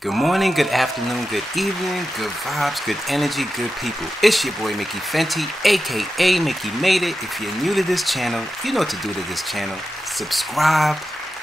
Good morning, good afternoon, good evening, good vibes, good energy, good people. It's your boy Mickey Fenty, aka Mickey Made It. If you're new to this channel, you know what to do to this channel. Subscribe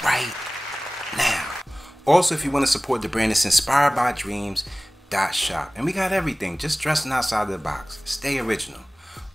right now. Also, if you want to support the brand, it's inspired by dreams. Dot shop and we got everything just dressing outside of the box stay original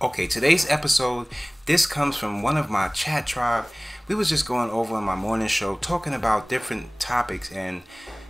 okay today's episode this comes from one of my chat tribe we was just going over on my morning show talking about different topics and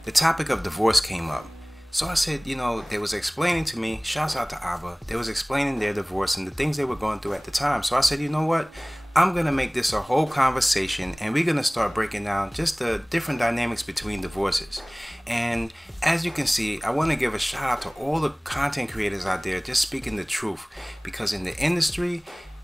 the topic of divorce came up. So I said, you know, they was explaining to me, shouts out to Abba, they was explaining their divorce and the things they were going through at the time. So I said, you know what? I'm going to make this a whole conversation and we're going to start breaking down just the different dynamics between divorces. And as you can see, I want to give a shout out to all the content creators out there just speaking the truth because in the industry,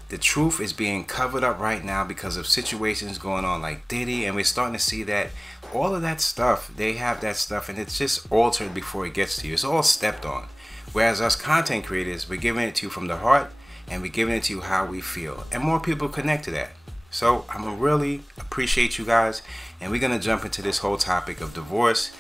the truth is being covered up right now because of situations going on like Diddy and we're starting to see that all of that stuff, they have that stuff and it's just altered before it gets to you. It's all stepped on. Whereas us content creators, we're giving it to you from the heart and we're giving it to you how we feel. And more people connect to that. So I'm gonna really appreciate you guys and we're gonna jump into this whole topic of divorce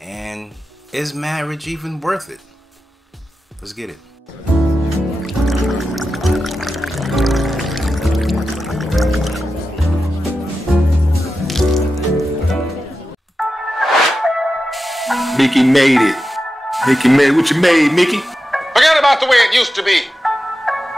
and is marriage even worth it? Let's get it. Mickey made it. Mickey made what you made, Mickey. Forget about the way it used to be.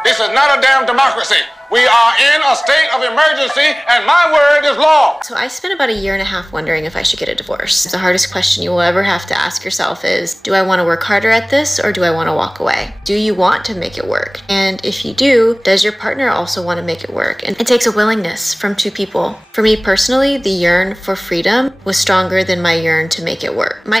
This is not a damn democracy. We are in a state of emergency, and my word is law. So I spent about a year and a half wondering if I should get a divorce. The hardest question you will ever have to ask yourself is Do I want to work harder at this or do I want to walk away? Do you want to make it work? And if you do, does your partner also want to make it work? And it takes a willingness from two people. For me personally, the yearn for freedom was stronger than my yearn to make it work. My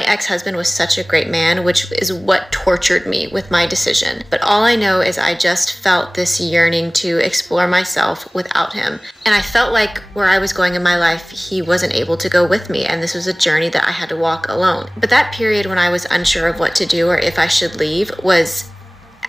ex husband was such a great man, which is what tortured me with my decision. But all I know is I just felt this yearning to explore explore myself without him. And I felt like where I was going in my life, he wasn't able to go with me. And this was a journey that I had to walk alone. But that period when I was unsure of what to do or if I should leave was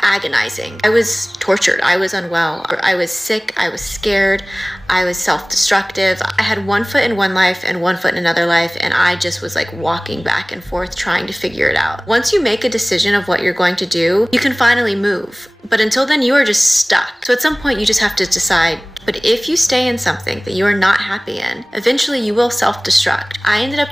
agonizing. I was tortured. I was unwell. I was sick. I was scared. I was self destructive. I had one foot in one life and one foot in another life, and I just was like walking back and forth trying to figure it out. Once you make a decision of what you're going to do, you can finally move. But until then, you are just stuck. So at some point, you just have to decide but if you stay in something that you are not happy in, eventually you will self destruct. I ended up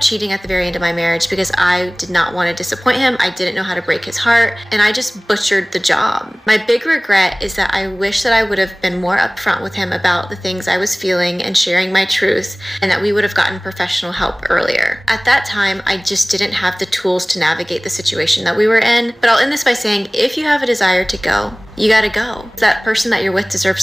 cheating at the very end of my marriage because I did not want to disappoint him. I didn't know how to break his heart, and I just butchered the job. My big regret is that I wish that I would have been more upfront with him about the things I was feeling and sharing my truth, and that we would have gotten professional help earlier. At that time, I just didn't have the tools to navigate the situation that we were in. But I'll end this by saying if you have a desire to go, you got to go. That person that you're with deserves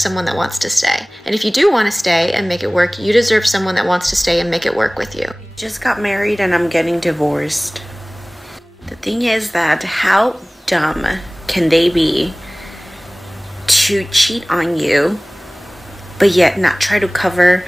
someone that wants to stay. And if you do want to stay and make it work, you deserve someone that wants to stay and make it work with you. I Just got married and I'm getting divorced. The thing is that how dumb can they be to cheat on you, but yet not try to cover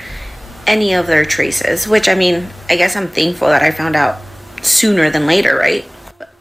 any of their traces? Which I mean, I guess I'm thankful that I found out sooner than later, right?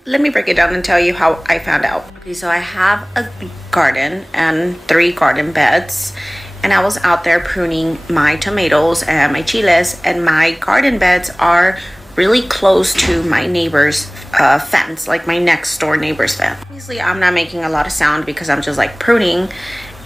Let me break it down and tell you how I found out. Okay, so I have a garden and three garden beds and I was out there pruning my tomatoes and my chiles and my garden beds are really close to my neighbor's uh, fence, like my next door neighbor's fence. Obviously, I'm not making a lot of sound because I'm just like pruning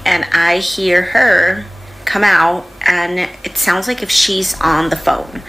and I hear her come out and it sounds like if she's on the phone.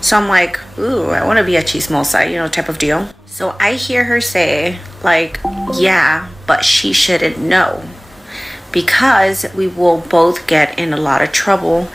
So I'm like, ooh, I want to be a chismosa, you know, type of deal. So I hear her say, like, yeah, but she shouldn't know because we will both get in a lot of trouble.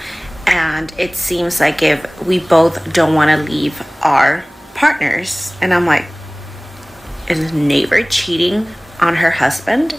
And it seems like if we both don't want to leave our partners. And I'm like, is neighbor cheating on her husband?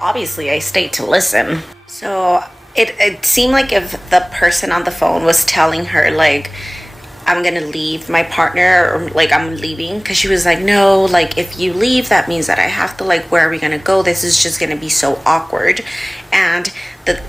Obviously, I stayed to listen. So it, it seemed like if the person on the phone was telling her, like, I'm gonna leave my partner or like I'm leaving because she was like, no, like if you leave, that means that I have to like where are we gonna go? This is just gonna be so awkward, and the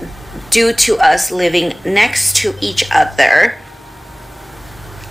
due to us living next to each other,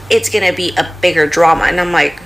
it's gonna be a bigger drama. And I'm like,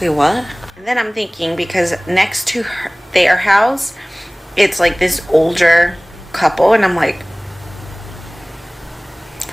wait, what? And then I'm thinking because next to her, their house, it's like this older couple, and I'm like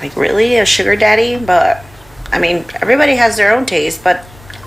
like really a sugar daddy but i mean everybody has their own taste but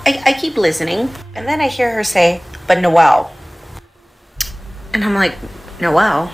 I, I keep listening. And then I hear her say, but Noel. And I'm like, Noel?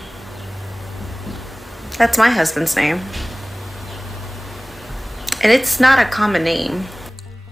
That's my husband's name. And it's not a common name.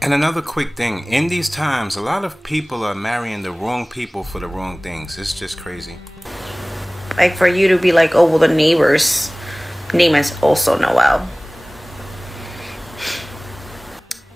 And another quick thing in these times, a lot of people are marrying the wrong people for the wrong things. It's just crazy. Like for you to be like, oh, well, the neighbor's name is also Noel.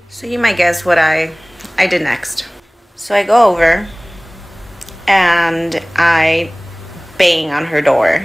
So you might guess what I I did next. So I go over and I bang on her door.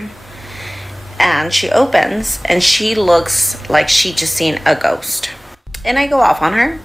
And she opens and she looks like she just seen a ghost. And I go off on her.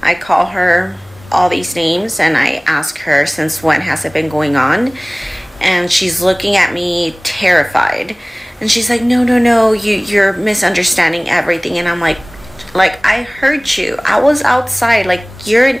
I call her all these names and I ask her since when has it been going on? And she's looking at me terrified. And she's like, "No, no, no, you you're misunderstanding everything." And I'm like, like I heard you. I was outside. Like you're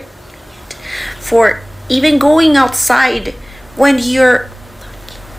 for even going outside when you're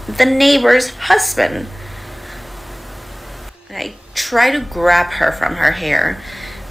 the neighbor's husband. And I try to grab her from her hair,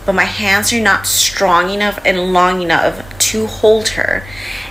but my hands are not strong enough and long enough to hold her.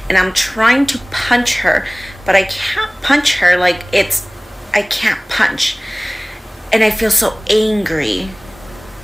And I'm trying to punch her, but I can't punch her like it's I can't punch. And I feel so angry.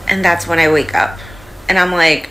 And that's when I wake up. And I'm like,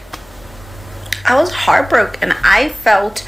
I was heartbroken. And I felt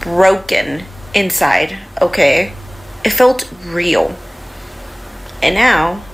broken inside, okay? It felt real. And now,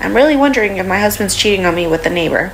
I'm really wondering if my husband's cheating on me with the neighbor.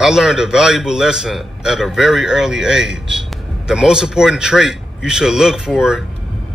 I learned a valuable lesson at a very early age. The most important trait you should look for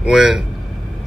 when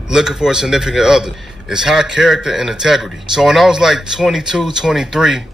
looking for a significant other is high character and integrity. So when I was like 22, 23,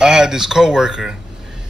I had this coworker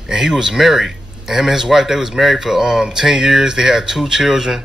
and he was married. And him and his wife, they was married for um 10 years. They had two children.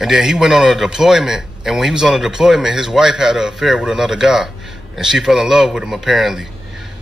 And then he went on a deployment. And when he was on a deployment, his wife had an affair with another guy. And she fell in love with him apparently.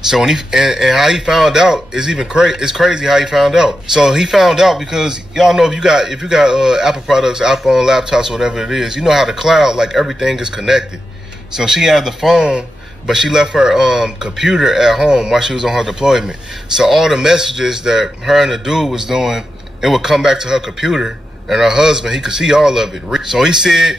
So when he and, and how he found out is even crazy. It's crazy how he found out. So he found out because y'all know if you got if you got uh, Apple products, iPhone, laptops, whatever it is, you know how the cloud like everything is connected. So she had the phone, but she left her um, computer at home while she was on her deployment. So all the messages that her and the dude was doing, it would come back to her computer, and her husband he could see all of it. So he said,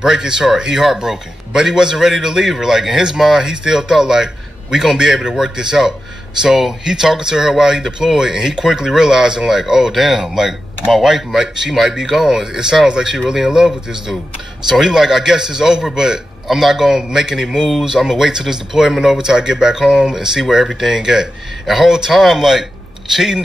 break his heart. He heartbroken, but he wasn't ready to leave her. Like in his mind, he still thought like we gonna be able to work this out. So he talking to her while he deployed, and he quickly realizing like, oh damn, like my wife might she might be gone. It sounds like she really in love with this dude. So he like, I guess it's over, but I'm not gonna make any moves. I'm gonna wait till this deployment over till I get back home and see where everything at. And whole time like cheating,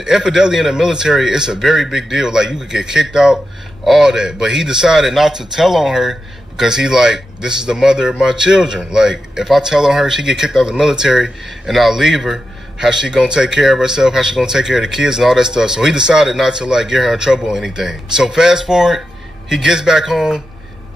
infidelity in the military, it's a very big deal. Like you could get kicked out, all that. But he decided not to tell on her because he like this is the mother of my children. Like if I tell on her, she get kicked out of the military, and I'll leave her. How she gonna take care of herself? How she gonna take care of the kids and all that stuff? So he decided not to like get her in trouble or anything. So fast forward, he gets back home,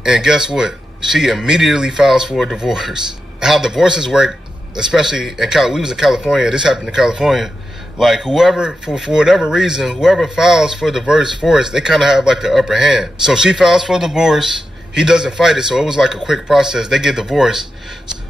and guess what? She immediately files for a divorce. How divorces work, especially in Cal, we was in California. This happened in California. Like whoever, for, for whatever reason, whoever files for divorce us, they kind of have like the upper hand. So she files for divorce he doesn't fight it, so it was like a quick process. They get divorced.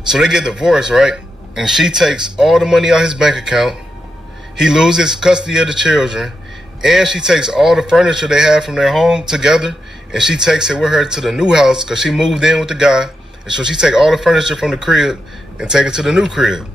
So they get divorced, right? And she takes all the money out his bank account. He loses custody of the children. And she takes all the furniture they had from their home together and she takes it with her to the new house because she moved in with the guy. And so she take all the furniture from the crib and take it to the new crib.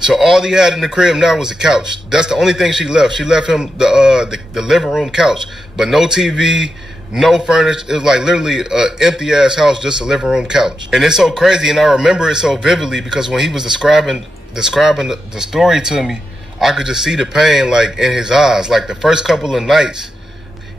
So all he had in the crib now was a couch. That's the only thing she left. She left him the uh, the, the living room couch, but no TV, no furniture. It was like literally an empty ass house, just a living room couch. And it's so crazy, and I remember it so vividly because when he was describing describing the, story to me, I could just see the pain like in his eyes. Like the first couple of nights,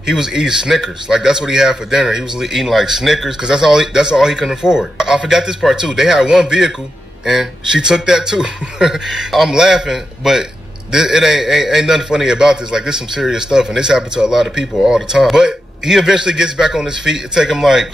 he was eating Snickers. Like that's what he had for dinner. He was eating like Snickers because that's all he, that's all he can afford. I forgot this part too. They had one vehicle, and she took that too. I'm laughing, but it ain't, ain't ain't nothing funny about this. Like this some serious stuff, and this happened to a lot of people all the time. But he eventually gets back on his feet. It take him like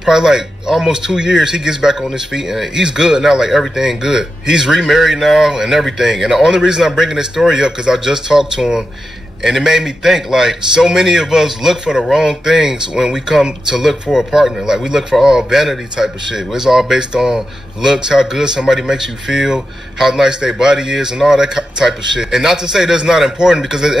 probably like almost two years. He gets back on his feet and he's good now. Like everything good. He's remarried now and everything. And the only reason I'm bringing this story up because I just talked to him And it made me think like so many of us look for the wrong things when we come to look for a partner. Like we look for all vanity type of shit. It's all based on looks, how good somebody makes you feel, how nice their body is, and all that type of shit. And not to say that's not important because at the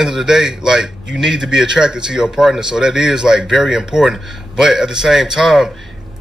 end of the day, like you need to be attracted to your partner. So that is like very important. But at the same time,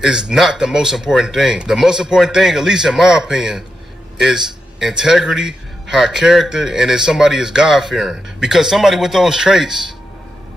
is not the most important thing. The most important thing, at least in my opinion, is integrity, high character, and if somebody is God fearing. Because somebody with those traits,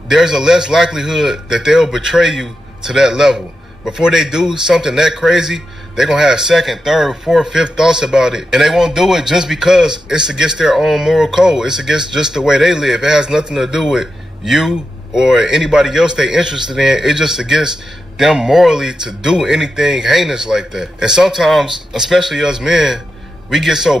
there's a less likelihood that they'll betray you to that level. Before they do something that crazy, they're gonna have second, third, fourth, fifth thoughts about it. And they won't do it just because it's against their own moral code. It's against just the way they live. It has nothing to do with you or anybody else they're interested in. It's just against them morally to do anything heinous like that. And sometimes, especially us men, we get so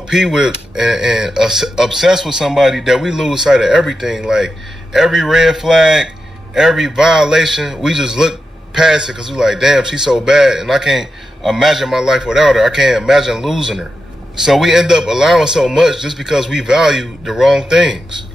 pee with and, and obsessed with somebody that we lose sight of everything. Like every red flag, every violation, we just look past it because we're like, damn, she's so bad, and I can't imagine my life without her. I can't imagine losing her. So we end up allowing so much just because we value the wrong things.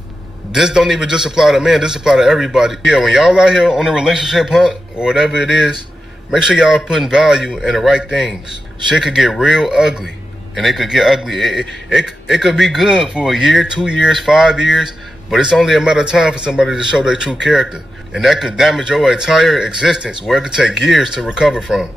This don't even just apply to men. This apply to everybody. Yeah, when y'all out here on a relationship hunt or whatever it is, make sure y'all putting value in the right things. Shit could get real ugly and it could get ugly. It, it, it could be good for a year, two years, five years, but it's only a matter of time for somebody to show their true character. And that could damage your entire existence where it could take years to recover from.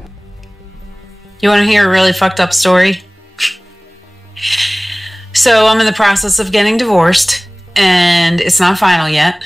You want to hear a really fucked up story? So I'm in the process of getting divorced and it's not final yet.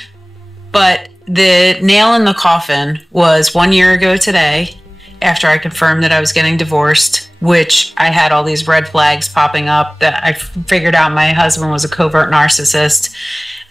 But the nail in the coffin was one year ago today after I confirmed that I was getting divorced, which I had all these red flags popping up that I figured out my husband was a covert narcissist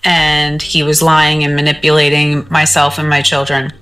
and he was lying and manipulating myself and my children.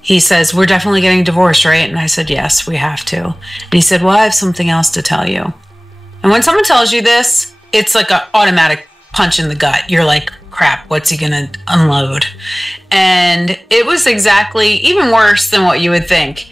He says, We're definitely getting divorced, right? And I said, Yes, we have to. And he said, Well, I have something else to tell you. And when someone tells you this, it's like an automatic punch in the gut. You're like, crap, what's he going to unload? And it was exactly even worse than what you would think.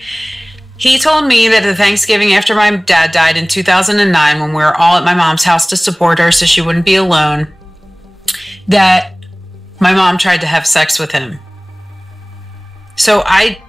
He told me that the Thanksgiving after my dad died in 2009, when we were all at my mom's house to support her so she wouldn't be alone, that my mom tried to have sex with him. So I,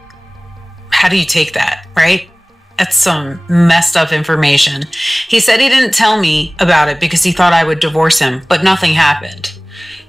how do you take that, right? That's some messed up information. He said he didn't tell me about it because he thought I would divorce him, but nothing happened.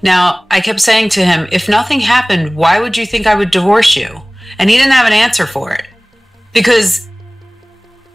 Now, I kept saying to him, if nothing happened, why would you think I would divorce you? And he didn't have an answer for it because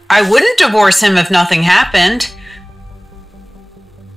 I wouldn't divorce him if nothing happened.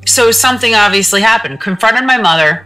So something obviously happened. Confronted my mother.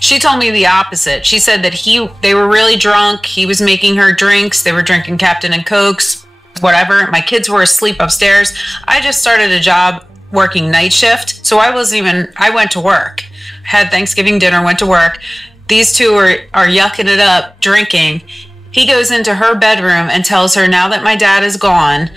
She told me the opposite. She said that he they were really drunk. He was making her drinks. They were drinking Captain and Cokes, whatever. My kids were asleep upstairs. I just started a job working night shift, so I wasn't even I went to work had Thanksgiving dinner, went to work. These two are, are yucking it up, drinking. He goes into her bedroom and tells her, now that my dad is gone,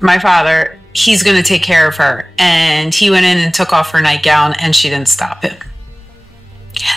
my father, he's going to take care of her. And he went in and took off her nightgown, and she didn't stop him.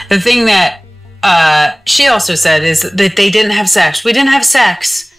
The thing that uh, she also said is that they didn't have sex. We didn't have sex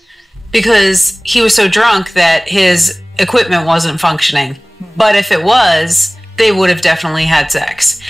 because he was so drunk that his equipment wasn't functioning. But if it was, they would have definitely had sex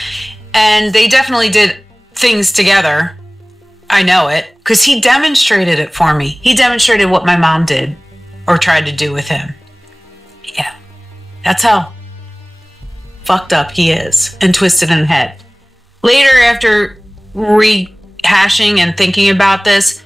and they definitely did things together. I know it because he demonstrated it for me. He demonstrated what my mom did or tried to do with him. Yeah, that's how fucked up he is and twisted in the head. Later, after rehashing and thinking about this,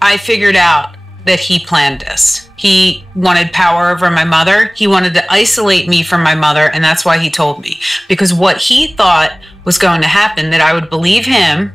I figured out that he planned this. He wanted power over my mother. He wanted to isolate me from my mother, and that's why he told me. Because what he thought was going to happen, that I would believe him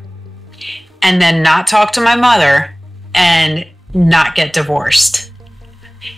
and then not talk to my mother and not get divorced.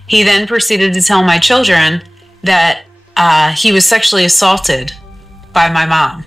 He then proceeded to tell my children that uh, he was sexually assaulted by my mom.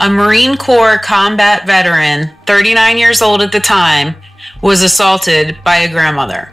A Marine Corps combat veteran, 39 years old at the time, was assaulted by a grandmother.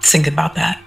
Think about that.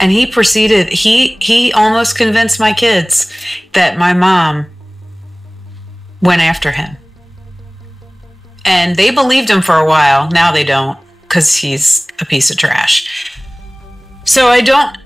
And he proceeded, he he almost convinced my kids that my mom went after him. And they believed him for a while. Now they don't because he's a piece of trash. So I don't.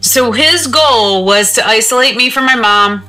So his goal was to isolate me from my mom,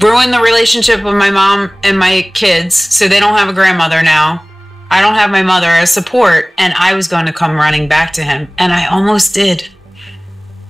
ruin the relationship with my mom and my kids, so they don't have a grandmother now. I don't have my mother as support, and I was going to come running back to him, and I almost did.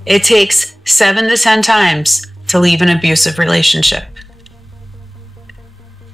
It takes seven to 10 times to leave an abusive relationship.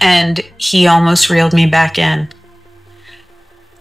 And he almost reeled me back in.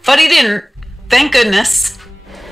But he didn't. Thank goodness.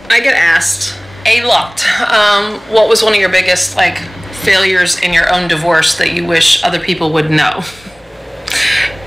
I get asked a lot. Um, what was one of your biggest like failures in your own divorce that you wish other people would know?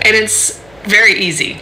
And it's very easy.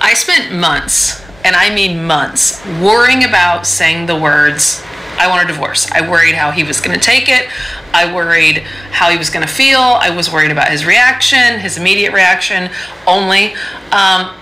I spent months, and I mean months, worrying about saying the words, I want a divorce. I worried how he was going to take it. I worried how he was going to feel. I was worried about his reaction, his immediate reaction only. Um,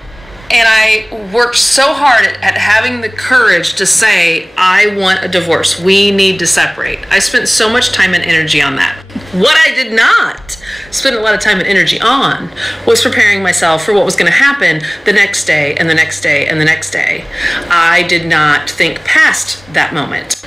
and I worked so hard at, at, having the courage to say, I want a divorce. We need to separate. I spent so much time and energy on that. What I did not spend a lot of time and energy on was preparing myself for what was going to happen the next day and the next day and the next day. I did not think past that moment.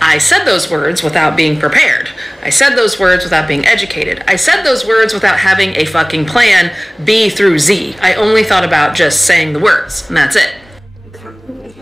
I said those words without being prepared. I said those words without being educated. I said those words without having a fucking plan B through Z. I only thought about just saying the words, and that's it.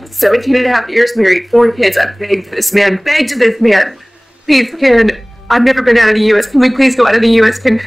17 and a half years married, four kids. I begged this man, begged this man, please can, I've never been out of the U.S. Can we please go out of the U.S.? Can,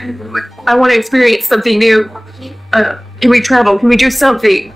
I want to experience something new. Uh, can we travel? Can we do something?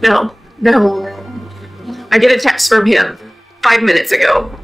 No, no. I get a text from him five minutes ago.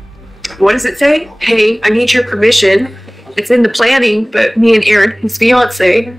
What does it say? Hey, I need your permission. It's in the planning, but me and Aaron, his fiance,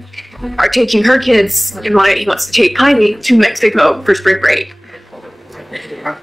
are taking her kids and he wants to take Kylie to Mexico for spring break.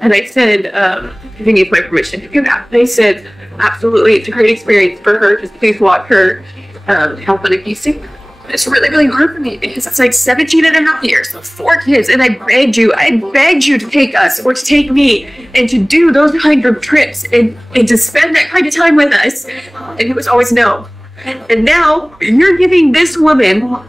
And I said, um, if he needs my permission to do that. They said, absolutely, it's a great experience for her. Just please watch her um, health and abusing it's really, really hard for me because it's like 17 and a half years, four kids, and I begged you, I begged you to take us or to take me and to do those kind of trips and, and to spend that kind of time with us. And it was always no. And now you're giving this woman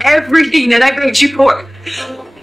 everything that I begged you for.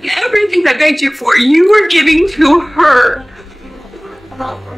Everything I begged you for, you are giving to her.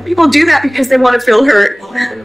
People do that because they want to feel hurt.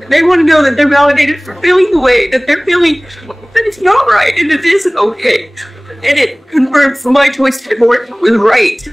They want to know that they're validated for feeling the way that they're feeling that it's not right and it isn't okay. And it confirms my choice to divorce was right.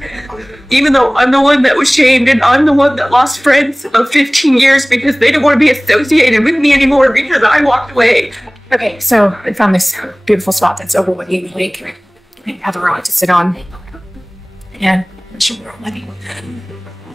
Even though I'm the one that was shamed and I'm the one that lost friends of 15 years because they didn't want to be associated with me anymore because I walked away. Okay, so I found this beautiful spot that's overlooking the lake. I have a rock to sit on. And it's real money.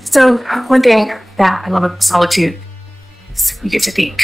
So one thing that I love about solitude is you get to think.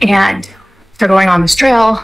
And so going on this trail,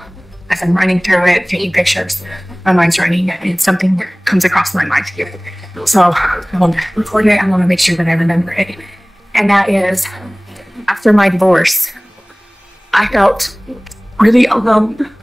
as I'm running through it, taking pictures, my mind's running and something comes across my mind here. So I want to record it, I want to make sure that I remember it. And that is after my divorce, I felt really alone.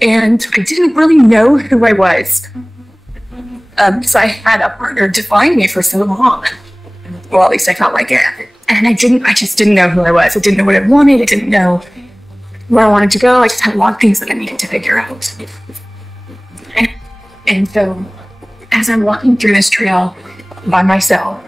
And I didn't really know who I was um, because I had a partner define me for so long. Well, at least I felt like it. And I didn't, I just didn't know who I was. I didn't know what I wanted. I didn't know where I wanted to go. I just had a lot of things that I needed to figure out. And, and so, as I'm walking through this trail by myself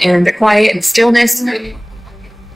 in the quiet and stillness,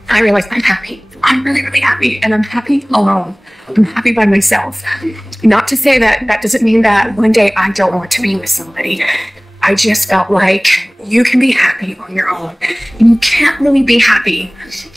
I realized I'm happy. I'm really, really happy. And I'm happy alone. I'm happy by myself. Not to say that that doesn't mean that one day I don't want to be with somebody. I just felt like you can be happy on your own. You can't really be happy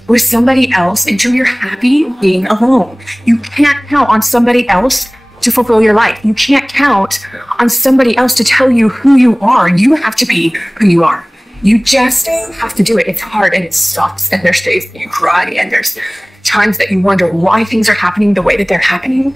with somebody else until you're happy being alone. You can't count on somebody else to fulfill your life. You can't count on somebody else to tell you who you are. You have to be who you are. You just have to do it. It's hard and it sucks. And there's days you cry and there's times that you wonder why things are happening the way that they're happening.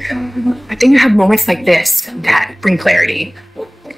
I think you have moments like this that bring clarity.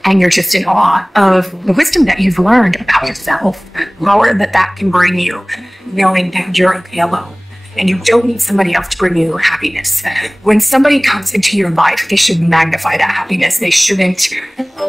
And you're just in awe of the wisdom that you've learned about yourself, power that that can bring you, knowing that you're okay alone and you don't need somebody else to bring you happiness. When somebody comes into your life, they should magnify that happiness. They shouldn't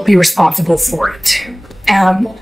be responsible for it. Um,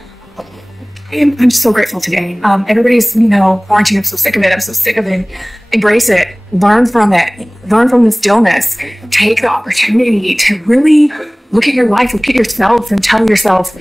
I'm, I'm so grateful today. Um, everybody's, you know, quarantine. I'm so sick of it. I'm so sick of it. Embrace it. Learn from it. Learn from the stillness. Take the opportunity to really look at your life, look at yourself, and tell yourself,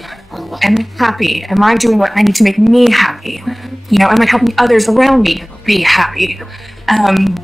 "Am I happy? Am I doing what I need to make me happy? You know, am I helping others around me be happy? Um,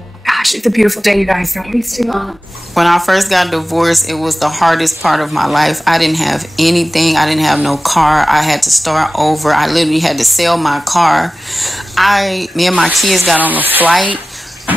gosh, it's a beautiful day, you guys. Don't waste too long. When I first got divorced, it was the hardest part of my life. I didn't have anything. I didn't have no car. I had to start over. I literally had to sell my car. I, me and my kids got on a flight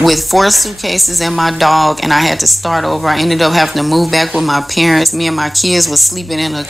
with four suitcases and my dog and I had to start over. I ended up having to move back with my parents. Me and my kids was sleeping in a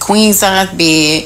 queen size bed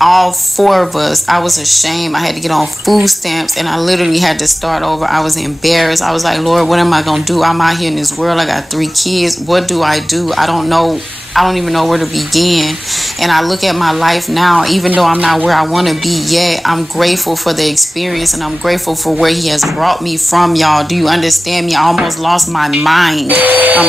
all four of us, I was ashamed. I had to get on food stamps and I literally had to start over. I was embarrassed. I was like, Lord, what am I going to do? I'm out here in this world. I got three kids. What do I do? I don't know I don't even know where to begin. And I look at my life now, even though I'm not where I want to be yet, I'm grateful for the experience and I'm grateful for where He has brought me from, y'all. Do you understand me? I almost lost my mind. I'm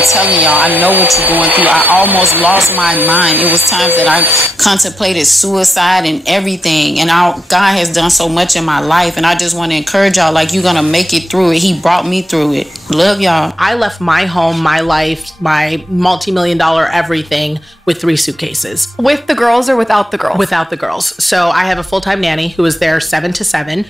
telling y'all, I know what you're going through. I almost lost my mind. It was times that I contemplated suicide and everything. And I, God has done so much in my life. And I just want to encourage y'all, like, you're going to make it through it. He brought me through it. Love y'all. I left my home, my life, my multi million dollar everything with three suitcases. With the girls or without the girls? Without the girls. So I have a full time nanny who is there seven to seven.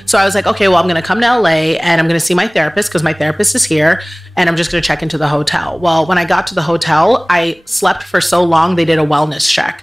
So I was like, okay, well, I'm going to come to LA and I'm going to see my therapist because my therapist is here and I'm just going to check into the hotel. Well, when I got to the hotel, I slept for so long, they did a wellness check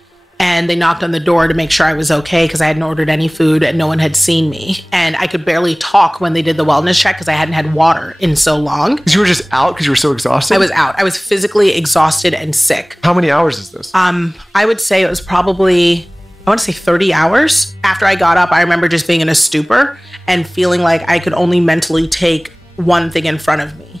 and they knocked on the door to make sure I was okay because I hadn't ordered any food and no one had seen me. And I could barely talk when they did the wellness check because I hadn't had water in so long. Because you were just out because you were so exhausted? I was out. I was physically exhausted and sick. How many hours is this? Um, I would say it was probably I want to say 30 hours. After I got up, I remember just being in a stupor and feeling like I could only mentally take one thing in front of me.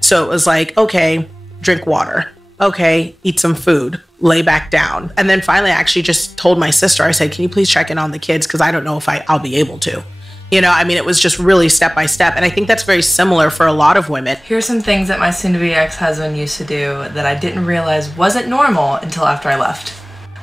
So it was like, okay, drink water. Okay, eat some food lay back down. And then finally, I actually just told my sister, I said, Can you please check in on the kids? Because I don't know if I, I'll be able to. You know, I mean, it was just really step by step. And I think that's very similar for a lot of women. Here's some things that my soon to be ex husband used to do that I didn't realize wasn't normal until after I left.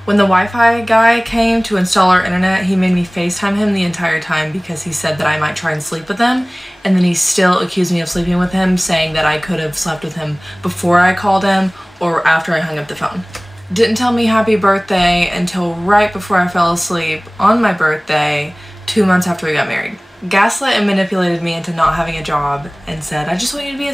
When the Wi Fi guy came to install our internet, he made me FaceTime him the entire time because he said that I might try and sleep with him. And then he still accused me of sleeping with him, saying that I could have slept with him before I called him or after I hung up the phone didn't tell me happy birthday until right before I fell asleep on my birthday, two months after we got married. Gaslit and manipulated me into not having a job and said, I just want you to be a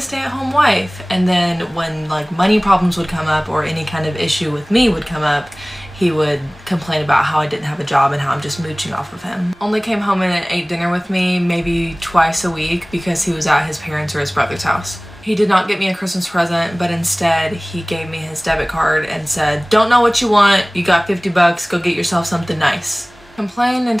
stay-at-home wife. And then when like money problems would come up or any kind of issue with me would come up, he would complain about how I didn't have a job and how I'm just mooching off of him. Only came home and ate dinner with me maybe twice a week because he was at his parents' or his brother's house. He did not get me a Christmas present, but instead he gave me his debit card and said, Don't know what you want, you got 50 bucks, go get yourself something nice. Complained and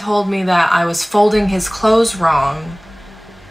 told me that I was folding his clothes wrong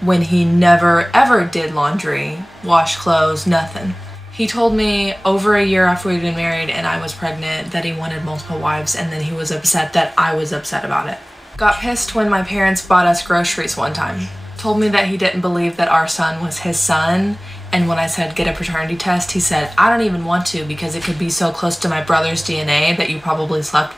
when he never ever did laundry, wash clothes, nothing. He told me over a year after we'd been married and I was pregnant that he wanted multiple wives and then he was upset that I was upset about it. Got pissed when my parents bought us groceries one time. Told me that he didn't believe that our son was his son and when I said get a paternity test, he said, I don't even want to because it could be so close to my brother's DNA that you probably slept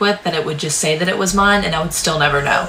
with that it would just say that it was mine and I would still never know.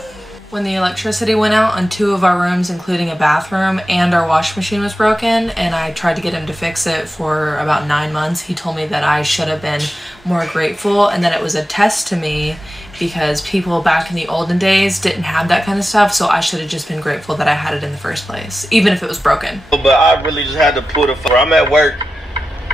When the electricity went out on two of our rooms, including a bathroom, and our wash machine was broken, and I tried to get him to fix it for about nine months, he told me that I should have been more grateful and that it was a test to me because people back in the olden days didn't have that kind of stuff, so I should have just been grateful that I had it in the first place, even if it was broken. But I really just had to pull the fuck. I'm at work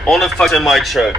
on the fuck in my truck.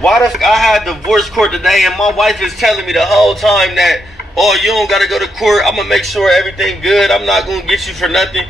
Why the fuck I had divorce court today and my wife is telling me the whole time that oh, you don't gotta go to court. I'm gonna make sure everything good. I'm not gonna get you for nothing.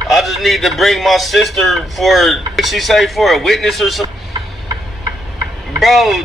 I just need to bring my sister for, she say, for a witness or something. Bro,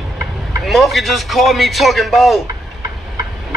Monkey just called me talking about,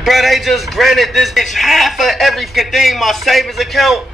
bro, they just granted this bitch half of everything thing, my savings account.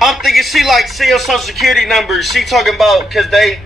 I'm thinking she like see your social security number. She talking about, cause they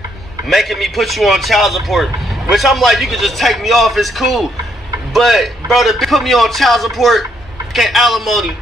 making me put you on child support. Which I'm like, you can just take me off, it's cool. But bro, to put me on child support and alimony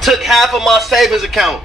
took half of my savings account.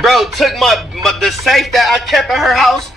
Bro, took my, my the safe that I kept at her house.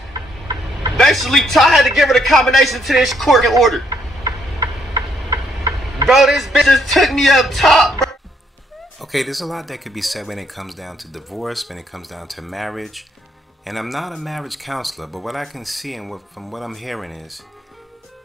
Basically, I had to give her the combination to this court order. Bro, this bitch just took me up top, bro. Okay, there's a lot that could be said when it comes down to divorce, when it comes down to marriage. And I'm not a marriage counselor, but what I can see and what, from what I'm hearing is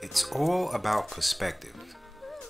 it's all about perspective.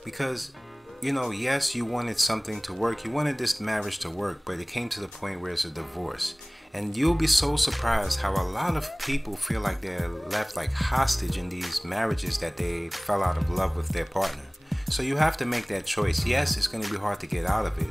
Because you know, yes, you wanted something to work, you wanted this marriage to work, but it came to the point where it's a divorce. And you'll be so surprised how a lot of people feel like they're left like hostage in these marriages that they fell out of love with their partner. So you have to make that choice. Yes, it's going to be hard to get out of it,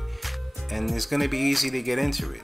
and it's going to be easy to get into it.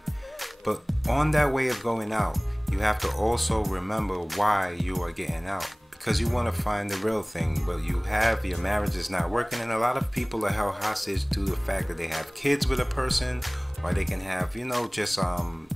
But on that way of going out, you have to also remember why you are getting out because you want to find the real thing but you have your marriage is not working and a lot of people are held hostage to the fact that they have kids with a person or they can have you know just um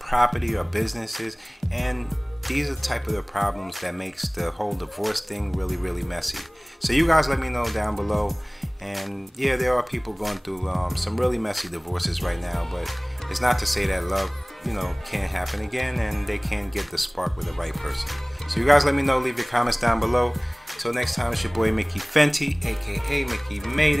property or businesses and these are the type of the problems that makes the whole divorce thing really really messy. So you guys let me know down below and yeah there are people going through um, some really messy divorces right now but it's not to say that love you know can't happen again and they can get the spark with the right person so you guys let me know leave your comments down below. Until next time it's your boy mickey fenty aka mickey made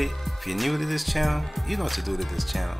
it. If you're new to this channel you know what to do to this channel.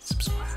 Subscribe